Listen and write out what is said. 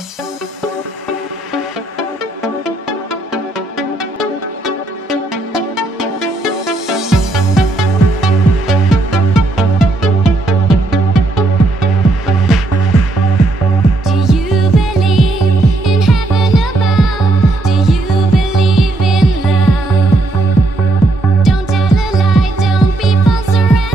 す